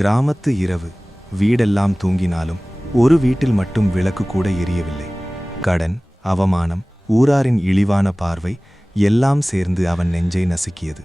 கிராமத்து இரவு வீடெல்லாம் தூங்கினாலும் ஒரு வீட்டில் மட்டும் விளக்கு கூட எரியவில்லை. கடன் அவமானம் ஊராரின் இழிவான பார்வை எல்லாம் சேர்ந்து அவன் நெஞ்சை நசுக்கியது.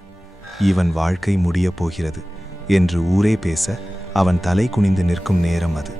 இவன் வாழ்க்கை முடியப் போகிறது என்று ஊரே பேச அவன் தலை குனிந்து நிற்கும் நேரம் அது.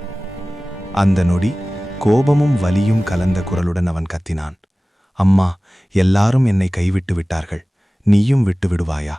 அந்த நொடி கோபமும் வலியும் கலந்த குரலுடன் அவன் கத்தினான். அம்மா எல்லாரும் என்னை கைவிட்டு விட்டார்கள். நீயும் விட்டு விடுவாயா?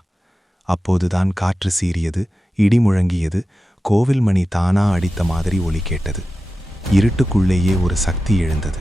அப்போதுதான் காற்று சீறியது. இடி முழங்கியது கோவில் மணி தானா அடித்த மாதிரி ஒலி கேட்டது. இருட்டுக்குள்ளேயே ஒரு சக்தி எழுந்தது.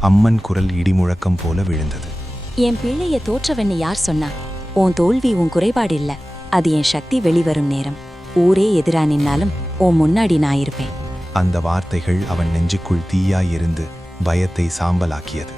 அம்மன் குரல் இடி முழக்கம் போல விழுந்தது. என் பிள்ளைய தோற்றவன்னு யார் சொன்னா? உன் தோல்வி உன் குறைபாடு இல்ல. அது என் சக்தி வெளிவரும் நேரம். ஊரே எதிரா நின்னாலும் உன் முன்னாடி நான் இருப்பேன். அந்த வார்த்தைகள் அவன் நெஞ்சுக்குள் தீயாய் எரிந்து பயத்தை சாம்பலாக்கியது.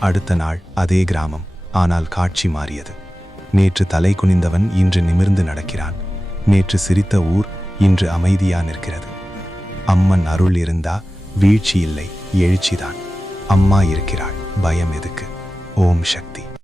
அடுத்த நாள் அதே கிராமம் ஆனால் காட்சி மாறியது. நேற்று தலை குனிந்தவன் இன்று நிமிர்ந்து நடக்கிறான். நேற்று சிரித்த ஊர் இன்று அமைதியா நிற்கிறது. அம்மன் அருள் இருந்தா வீழ்ச்சி இல்லை எழுச்சிதான். அம்மா இருக்கிறாள் பயம் எதுக்கு? ஓம் சக்தி.